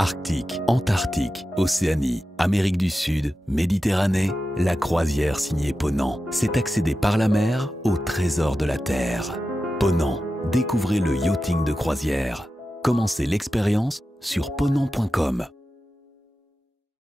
Arctique, Antarctique, Océanie, Amérique du Sud, Méditerranée, la croisière signée Ponant, c'est accéder par la mer au trésor de la Terre. Ponant, découvrez le yachting de croisière. Commencez l'expérience sur ponant.com.